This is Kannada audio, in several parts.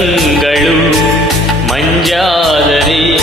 ಈ ಕಂಗಳು ಮಂಜಾದರೆ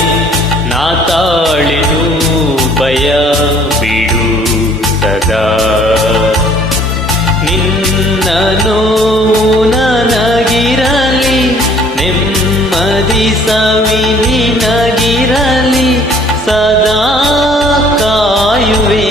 ನಾ ತಾಳೆನು ಭಯ ಬಿಡು ಸದಾ. ನಿನ್ನನು ನನಗಿರಲಿ, ನೆಮ್ಮದಿ ಸವಿ ನಿನಗಿರಲಿ, ಸದಾ ಕಾಯುವೆ.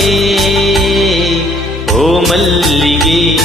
ಓ ಮಲ್ಲಿಗೆ,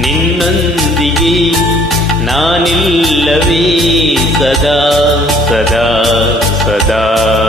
ನಿನ್ನೊಂದಿಗೆ ನಾನಿಲ್ಲವೇ ಸದಾ ಸದಾ ಸದಾ.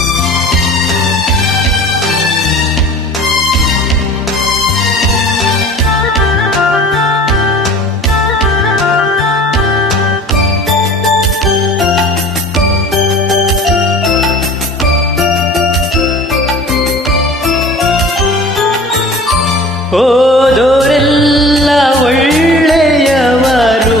ಹೋದೋರೆಲ್ಲ ಒಳ್ಳೆಯವರು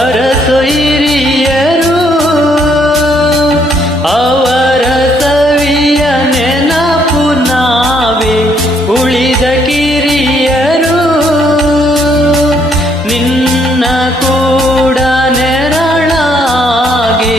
ಅರಸೊಯ್ರಿಯರು ಅವರ ಸವಿಯ ನೆನಪು ನಾವೇ ಉಳಿದ ಕಿರಿಯರು. ನಿನ್ನ ಕೂಡ ನೆರಳಾಗೆ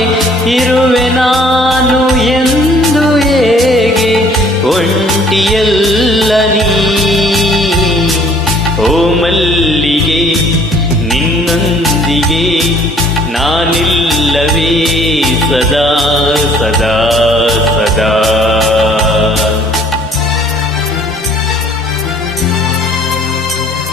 ಇರುವೆ ನಾನು ಎಂದು ಹೇಗೆ ಒಂಟಿಯಲ್ಲ ನೀ. ನಾನಿಲ್ಲವೇ ಸದಾ ಸದಾ ಸದಾ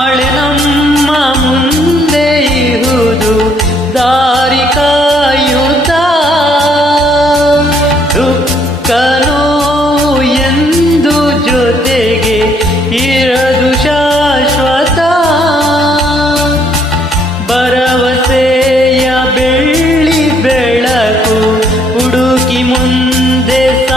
நாளெனம்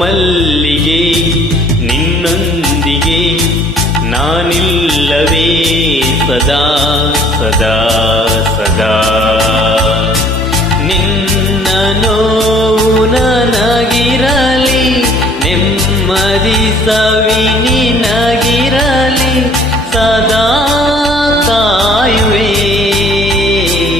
ಮಲ್ಲಿಗೆ ನಿನ್ನೊಂದಿಗೆ ನಾನಿಲ್ಲವೇ ಸದಾ ಸದಾ ಸದಾ.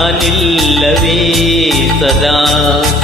ನಾನಿಲ್ಲವೇ ಸದಾ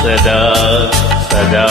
ಸದಾ ಸದಾ